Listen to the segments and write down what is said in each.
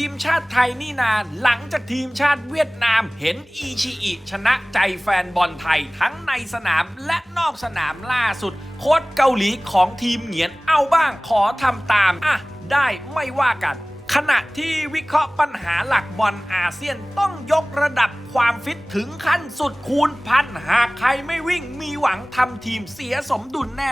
ทีมชาติไทยนี่นาน หลังจากทีมชาติเวียดนามเห็นอีชิอิชนะใจแฟนบอลไทยทั้งในสนามและนอกสนามล่าสุด โค้ชเกาหลีของทีมเหงียนเอาบ้างขอทำตาม อะ ได้ไม่ว่ากันขณะที่วิเคราะห์ปัญหาหลักบอลอาเซียนต้องยกระดับความฟิตถึงขั้นสุดคูณพันหากใครไม่วิ่งมีหวังทำทีมเสียสมดุลแน่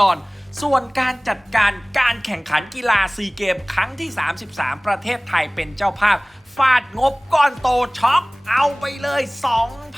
นอน ส่วนการจัดการการแข่งขันกีฬาซีเกมครั้งที่ 33 ประเทศไทยเป็นเจ้าภาพ ฟาดงบก้อนโตช็อกเอาไปเลย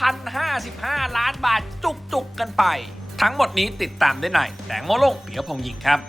2,055 ล้านบาทจุกๆกันไป ทั้งหมดนี้ติดตามได้ในแตงโมลงเปียพงษ์ยิงครับ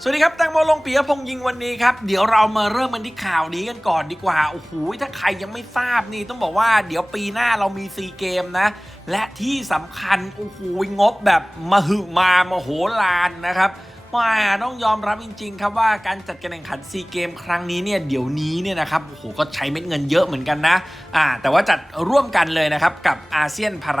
สวัสดีครับ แตงโมลงปียพงษ์ยิงวันนี้ครับ เดี๋ยวเรามาเริ่มกันที่ข่าวนี้กันก่อนดีกว่า โอ้โห ถ้าใครยังไม่ทราบนี่ต้องบอกว่าเดี๋ยวปีหน้าเรามีซีเกมนะ และที่สำคัญ โอ้โห งบแบบมหึมามโหฬารนะครับ มาต้องยอมรับจริง ๆ ครับว่าการจัดการแข่งขันซีเกมครั้งนี้เนี่ยเดี๋ยวนี้เนี่ยนะครับโอ้โหก็ใช้เม็ดเงินเยอะเหมือนกันนะอ่าแต่ว่าจัดร่วมกันเลยนะครับกับอาเซียนพาร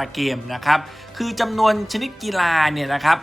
าเกมนะครับ คือจำนวนชนิดกีฬาเนี่ยนะครับ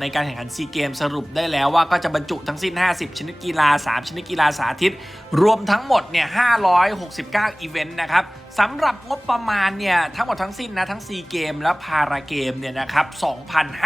ในการแข่งขันซีเกมสรุปได้แล้วว่าก็จะบรรจุทั้งสิ้น 50 ชนิดกีฬา 3 ชนิดกีฬาสาธิต รวมทั้งหมดเนี่ย 569 อีเวนต์นะครับสำหรับงบประมาณเนี่ยทั้งหมดทั้งสิ้นนะทั้งซีเกมและพาราเกมเนี่ยนะครับ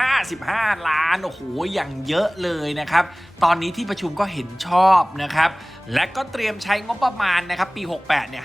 2,055 ล้าน โอ้โห อย่างเยอะเลยนะครับ ตอนนี้ที่ประชุมก็เห็นชอบนะครับ และก็เตรียมใช้งบประมาณนะครับปี 68เนี่ย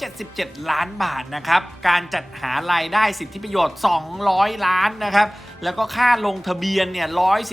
577 ล้านบาทนะครับ การจัดหารายได้สิทธิประโยชน์ 200ล้านนะครับ แล้วก็ค่าลงทะเบียนเนี่ย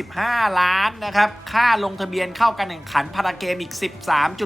115 ล้านนะครับ ค่าลงทะเบียนเข้าการแข่งขันพาราเกมอีก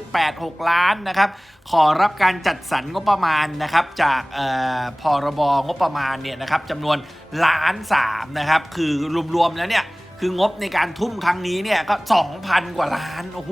13.86 ล้านนะครับ ขอรับการจัดสรรงบประมาณนะครับจากเอ่อพรบงบประมาณเนี่ยนะครับจำนวนล้านสามนะครับ คือรวมๆแล้วเนี่ย คืองบในการทุ่มครั้งนี้เนี่ยก็ 2,000 กว่าล้าน โอ้โห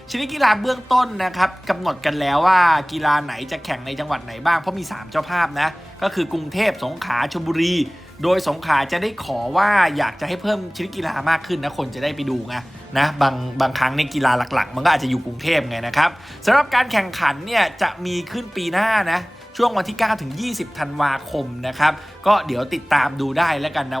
ชนิดกีฬาเบื้องต้นนะครับกำหนดกันแล้วว่ากีฬาไหนจะแข่งในจังหวัดไหนบ้าง เพราะมี 3 เจ้าภาพนะ ก็คือกรุงเทพสงขลาชลบุรี โดยสงขลาจะได้ขอว่าอยากจะให้เพิ่มชนิดกีฬามากขึ้นนะคนจะได้ไปดูไงนะบางบางครั้งในยกีฬาหลักๆ มันก็อาจจะอยู่กรุงเทพไงนะครับสำหรับการแข่งขันเนี่ยจะมีขึ้นปีหน้านะ ช่วงวันที่ 9 ถึง 20 ธันวาคมนะครับ ก็เดี๋ยวติดตามดูได้แล้วกันนะ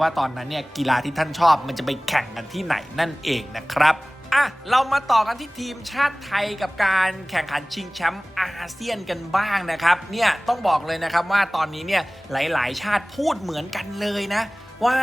ว่าตอนนั้นเนี่ยกีฬาที่ท่านชอบมันจะไปแข่งกันที่ไหนนั่นเองนะครับอะเรามาต่อกันที่ทีมชาติไทยกับการแข่งขันชิงแชมป์อาเซียนกันบ้างนะครับเนี่ยต้องบอกเลยนะครับว่าตอนนี้เนี่ยหลาย ๆ ชาติพูดเหมือนกันเลยนะ ว่า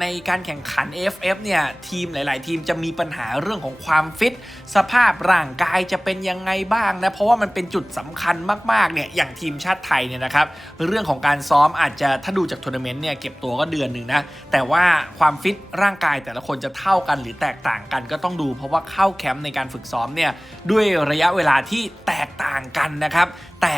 ในการแข่งขัน AFF เนี่ยทีมหลาย ๆ ทีมจะมีปัญหาเรื่องของความฟิต สภาพร่างกายจะเป็นยังไงบ้างนะ เพราะว่ามันเป็นจุดสำคัญมาก ๆ เนี่ยอย่างทีมชาติไทยเนี่ยนะครับเรื่องของการซ้อมอาจจะถ้าดูจากทัวร์นาเมนต์เนี่ยเก็บตัวก็เดือนหนึ่งนะ แต่ว่าความฟิตร่างกายแต่ละคนจะเท่ากันหรือแตกต่างกันก็ต้องดู เพราะว่าเข้าแคมป์ในการฝึกซ้อมเนี่ยด้วยระยะเวลาที่แตกต่างกันนะครับแต่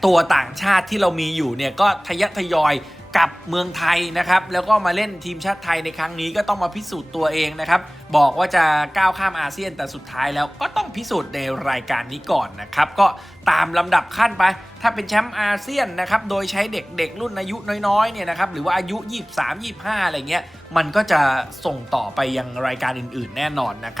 ตัวต่างชาติที่เรามีอยู่เนี่ยก็ทะยะทยอย กับเมืองไทยนะครับ แล้วก็มาเล่นทีมชาติไทยในครั้งนี้ก็ต้องมาพิสูจน์ตัวเองนะครับ บอกว่าจะก้าวข้ามอาเซียนแต่สุดท้ายแล้วก็ต้องพิสูจน์ในรายการนี้ก่อนนะครับ ก็ตามลำดับขั้นไป ถ้าเป็นแชมป์อาเซียนนะครับ โดยใช้เด็กๆรุ่นอายุน้อยๆเนี่ยนะครับ หรือว่าอายุ 23 25 อะไรเงี้ย มันก็จะส่งต่อไปยังรายการอื่นๆ แน่นอนนะค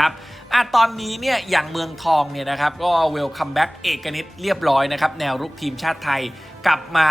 รับอะตอนนี้เนี่ยอย่างเมืองทองเนี่ยนะครับก็เวลคัมแบ็กเอกนิตเรียบร้อยนะครับแนวรุกทีมชาติไทย กลับมา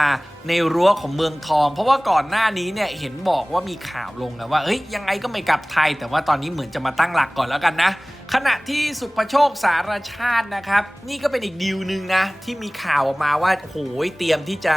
ในรั้วของเมืองทอง เพราะว่าก่อนหน้านี้เนี่ยเห็นบอกว่ามีข่าวลงนะว่าเฮ้ยยังไงก็ไม่กลับไทย แต่ว่าตอนนี้เหมือนจะมาตั้งหลักก่อนแล้วกันนะขณะที่สุภโชคสารชาตินะครับ นี่ก็เป็นอีกดีลหนึ่งนะ ที่มีข่าวออกมาว่าโอ้โหเตรียมที่จะ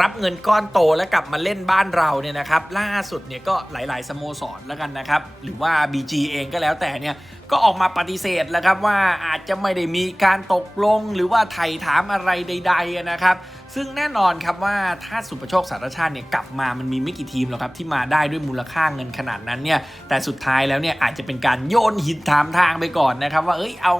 รับเงินก้อนโตแล้วกลับมาเล่นบ้านเราเนี่ยนะครับ ล่าสุดเนี่ยก็หลาย ๆ สโมสรแล้วกันนะครับ หรือว่า BG เองก็แล้วแต่เนี่ย ก็ออกมาปฏิเสธแล้วครับว่าอาจจะไม่ได้มีการตกลงหรือว่าไถ่ถามอะไรใด ๆ นะครับ ซึ่งแน่นอนครับว่าถ้าสุประโชคสารชาติเนี่ยกลับมามันมีไม่กี่ทีมหรอกครับที่มาได้ด้วยมูลค่าเงินขนาดนั้นเนี่ยแต่สุดท้ายแล้วเนี่ยอาจจะเป็นการโยนหินถามทางไปก่อนนะครับว่าเอ้ยเอา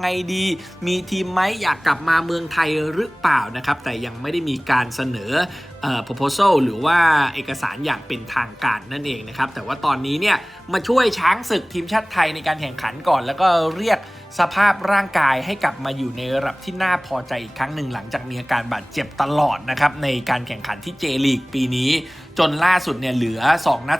ไงดีมีทีมไหมอยากกลับมาเมืองไทยหรือเปล่านะครับแต่ยังไม่ได้มีการเสนอเอ่อ proposal หรือว่าเอกสารอย่างเป็นทางการนั่นเองนะครับ แต่ว่าตอนนี้เนี่ยมาช่วยช้างศึกทีมชาติไทยในการแข่งขันก่อน แล้วก็เรียกสภาพร่างกายให้กลับมาอยู่ในระดับที่น่าพอใจอีกครั้งหนึ่งหลังจากมีอาการบาดเจ็บตลอดนะครับในการแข่งขันที่เจลีกปีนี้ จนล่าสุดเนี่ยเหลือ 2 นัด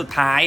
สุดท้าย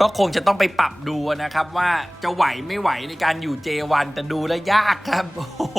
ก็คงจะต้องไปปรับดูนะครับว่าจะไหวไม่ไหวในการอยู่ J1 แต่ดูแล้วยากครับโอ้โห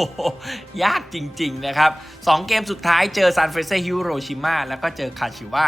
ยากจริง ๆ นะครับ 2 เกมสุดท้ายเจอซานเฟรเซฮิโรชิมาแล้วก็เจอคาชิวา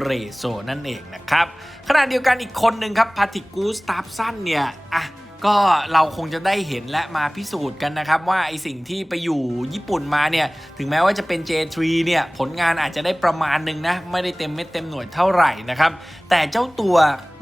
เรโซนั่นเองนะครับขณะเดียวกันอีกคนหนึ่งครับพาติกูสตาฟสันเนี่ยอะ ก็เราคงจะได้เห็นและมาพิสูจน์กันนะครับ ว่าไอสิ่งที่ไปอยู่ญี่ปุ่นมาเนี่ย ถึงแม้ว่าจะเป็น J3 เนี่ยผลงานอาจจะได้ประมาณหนึ่งนะ ไม่ได้เต็มเม็ดเต็มหน่วยเท่าไหร่นะครับ แต่เจ้าตัว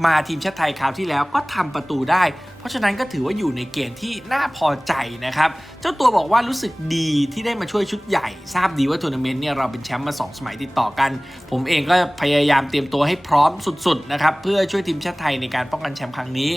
มาทีมชาติไทยคราวที่แล้วก็ทำประตูได้เพราะฉะนั้นก็ถือว่าอยู่ในเกณฑ์ที่น่าพอใจนะครับ เจ้าตัวบอกว่ารู้สึกดีที่ได้มาช่วยชุดใหญ่ ทราบดีว่าทัวร์นาเมนต์เนี่ยเราเป็นแชมป์มา 2 สมัยติดต่อกัน ผมเองก็พยายามเตรียมตัวให้พร้อมสุดๆนะครับเพื่อช่วยทีมชาติไทยในการป้องกันแชมป์ครั้งนี้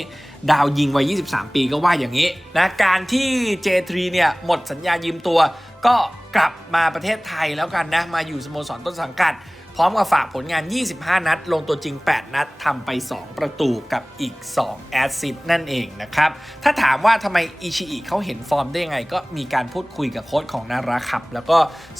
ดาวยิงวัย 23 ปีก็ว่าอย่างนี้นะการที่ J3 เนี่ยหมดสัญญายืมตัว ก็กลับมาประเทศไทยแล้วกันนะมาอยู่สโมสรต้นสังกัด ร้อมกับฝากผลงาน 25 นัด ลงตัวจริง 8 นัดทำไป 2 ประตูกับอีก 2 แอสซิสต์นั่นเองนะครับ ถ้าถามว่าทำไมอิชิอิเขาเห็นฟอร์มได้ยังไง ก็มีการพูดคุยกับโค้ชของนาราขับ แล้วก็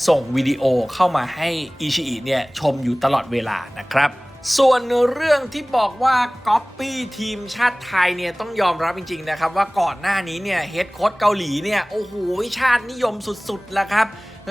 ส่งวิดีโอเข้ามาให้อิชิอิเนี่ยชมอยู่ตลอดเวลานะครับ ส่วนเรื่องที่บอกว่าก๊อปปี้ทีมชาติไทยเนี่ยต้องยอมรับจริง ๆ นะครับ ว่าก่อนหน้านี้เนี่ยเฮดโค้ชเกาหลีเนี่ยโอ้โหชาตินิยมสุดๆแล้วครับ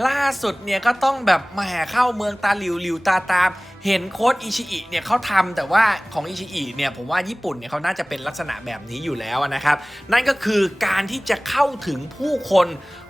ล่าสุดเนี่ยก็ต้องแบบแหมาเข้าเมืองตาหลิวหลิวตาตามเห็นโค้ชอิชิอิเนี่ยเขาทำแต่ว่าของอิชิอิเนี่ยผมว่าญี่ปุ่นเนี่ยเขาน่าจะเป็นลักษณะแบบนี้อยู่แล้วนะครับ นั่นก็คือการที่จะเข้าถึงผู้คน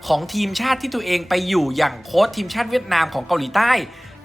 ของทีมชาติที่ตัวเองไปอยู่อย่างโค้ชทีมชาติเวียดนามของเกาหลีใต้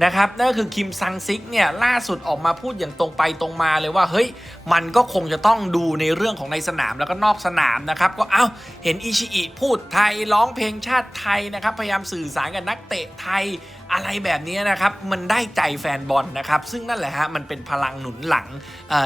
นะครับนั่นก็คือคิมซังซิกเนี่ยล่าสุดออกมาพูดอย่างตรงไปตรงมาเลยว่าเฮ้ยมันก็คงจะต้องดูในเรื่องของในสนามแล้วก็นอกสนามนะครับก็เอ้าเห็นอิชิอิพูดไทยร้องเพลงชาติไทยนะครับพยายามสื่อสารกับนักเตะไทยอะไรแบบนี้นะครับ มันได้ใจแฟนบอลนะครับ ซึ่งนั่นแหละฮะ มันเป็นพลังหนุนหลัง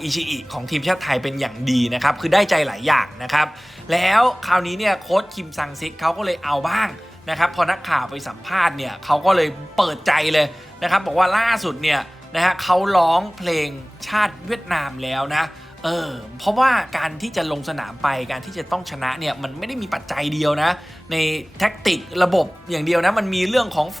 อิชิอิของทีมชาติไทยเป็นอย่างดีนะครับ คือได้ใจหลายอย่างนะครับ แล้วคราวนี้เนี่ยโค้ชคิมซังซิกเขาก็เลยเอาบ้าง นะครับพอนักข่าวไปสัมภาษณ์เนี่ยเขาก็เลยเปิดใจเลยนะครับบอกว่าล่าสุดเนี่ยนะฮะเขาร้องเพลงชาติเวียดนามแล้วนะเออเพราะว่าการที่จะลงสนามไปการที่จะต้องชนะเนี่ยมันไม่ได้มีปัจจัยเดียวนะ ในแท็กติกระบบอย่างเดียวนะ มันมีเรื่องของแฟ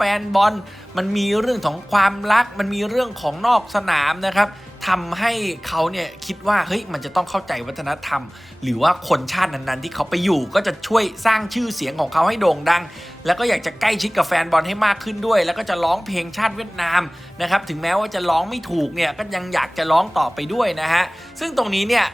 นบอลมันมีเรื่องของความรัก มันมีเรื่องของนอกสนามนะครับ ทำให้เขาเนี่ยคิดว่าเฮ้ยมันจะต้องเข้าใจวัฒนธรรม หรือว่าคนชาตินั้นๆ ที่เขาไปอยู่ก็จะช่วยสร้างชื่อเสียงของเขาให้โด่งดัง แล้วก็อยากจะใกล้ชิดกับแฟนบอลให้มากขึ้นด้วย แล้วก็จะร้องเพลงชาติเวียดนามนะครับถึงแม้ว่าจะร้องไม่ถูกเนี่ยก็ยังอยากจะร้องต่อไปด้วยนะฮะซึ่งตรงนี้เนี่ย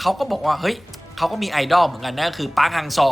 เขาก็บอกว่าเฮ้ยเขาก็มีไอดอลเหมือนกันนะคือปาร์คฮังซอ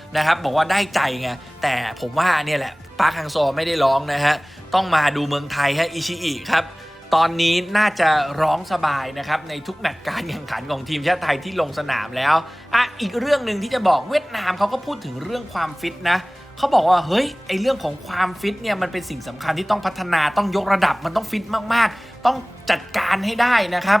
นะครับบอกว่าได้ใจไงแต่ผมว่าเนี่ยแหละปาร์คฮังซอไม่ได้ร้องนะฮะต้องมาดูเมืองไทยฮะอิชิอิครับ ตอนนี้น่าจะร้องสบายนะครับในทุกแมตช์การแข่งขันของทีมชาติไทยที่ลงสนามแล้วอะอีกเรื่องหนึ่งที่จะบอกเวียดนามเขาก็พูดถึงเรื่องความฟิตนะเขาบอกว่าเฮ้ยไอเรื่องของความฟิตเนี่ยมันเป็นสิ่งสำคัญที่ต้องพัฒนาต้องยกระดับมันต้องฟิตมากๆต้องจัดการให้ได้นะครับ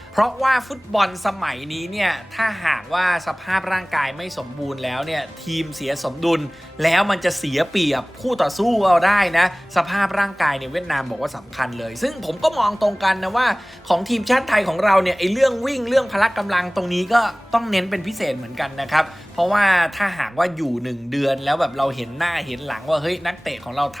เพราะว่าฟุตบอลสมัยนี้เนี่ยถ้าหากว่าสภาพร่างกายไม่สมบูรณ์แล้วเนี่ยทีมเสียสมดุล แล้วมันจะเสียเปรียบคู่ต่อสู้เอาได้นะ สภาพร่างกายเนี่ยเวียดนามบอกว่าสำคัญเลย ซึ่งผมก็มองตรงกันนะว่าของทีมชาติไทยของเราเนี่ยไอเรื่องวิ่งเรื่องพละกำลังตรงนี้ก็ต้องเน้นเป็นพิเศษเหมือนกันนะครับ เพราะว่าถ้าหากว่าอยู่ 1 เดือนแล้วแบบเราเห็นหน้าเห็นหลังว่าเฮ้ยนักเตะของเราท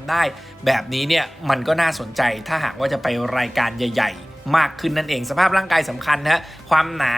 ำได้ แบบนี้เนี่ยมันก็น่าสนใจถ้าหากว่าจะไปรายการใหญ่ ๆ มากขึ้นนั่นเอง สภาพร่างกายสำคัญนะฮะความหนา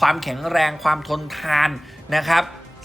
ความแข็งแรง ความทนทานนะครับ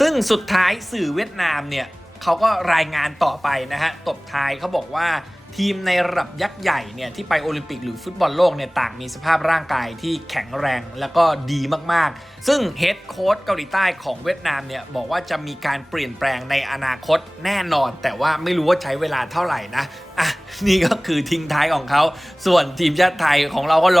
ซึ่งสุดท้ายสื่อเวียดนามเนี่ย เขาก็รายงานต่อไปนะฮะตบท้ายเขาบอกว่าทีมในระดับยักษ์ใหญ่เนี่ยที่ไปโอลิมปิกหรือฟุตบอลโลกเนี่ยต่างมีสภาพร่างกายที่แข็งแรงแล้วก็ดีมากๆ ซึ่งเฮดโค้ชเกาหลีใต้ของเวียดนามเนี่ยบอกว่าจะมีการเปลี่ยนแปลงในอนาคตแน่นอน แต่ว่าไม่รู้ว่าใช้เวลาเท่าไหร่นะอะนี่ก็คือทิ้งท้ายของเขา ส่วนทีมชาติไทยของเราก็ร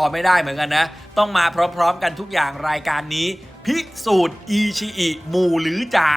อไม่ได้เหมือนกันนะ ต้องมาพร้อมๆ กันทุกอย่างรายการนี้ พิสูจน์อีชิอิหมู่หรือจ่า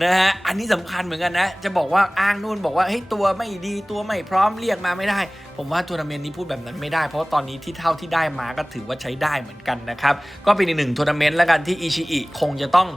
นะฮะ อันนี้สำคัญเหมือนกันนะ จะบอกว่าอ้างนู่นบอกว่าเฮ้ยตัวไม่ดีตัวไม่พร้อมเรียกมาไม่ได้ ผมว่าทัวร์นาเมนต์นี้พูดแบบนั้นไม่ได้ เพราะตอนนี้ที่เท่าที่ได้มาก็ถือว่าใช้ได้เหมือนกันนะครับ ก็เป็นอีกหนึ่งทัวร์นาเมนต์แล้วกันที่อิชิอิคงจะต้อง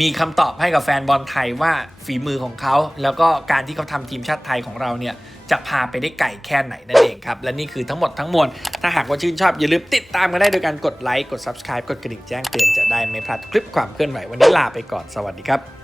มีคำตอบให้กับแฟนบอลไทยว่าฝีมือของเขา แล้วก็การที่เขาทำทีมชาติไทยของเราเนี่ย จะพาไปได้ไกลแค่ไหนนั่นเองครับ และนี่คือทั้งหมดทั้งมวล ถ้าหากว่าชื่นชอบ อย่าลืมติดตามกันได้โดยการกดไลค์กด Subscribe กดกระดิ่งแจ้งเตือนจะได้ไม่พลาดคลิปความเคลื่อนไหววันนี้ลาไปก่อนสวัสดีครับ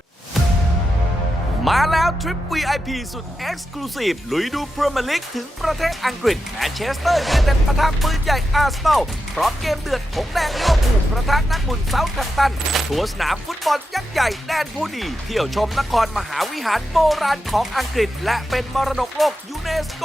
มาแล้วทริป VIP สุด Exclusive ลุยดูพรีเมียร์ลีกถึงประเทศอังกฤษแมนเชสเตอร์ยูไนเต็ดประทะปืนใหญ่อาร์เซนอลพร้อมเกมเดือดหงแดงลิเวอร์พูลประทะนักบุญเซาท์แฮมตัน ทัวร์สนามฟุตบอลยักษ์ใหญ่แดนผู้ดี เที่ยวชมนครมหาวิหารโบราณของอังกฤษ และเป็นมรดกโลกยูเนสโก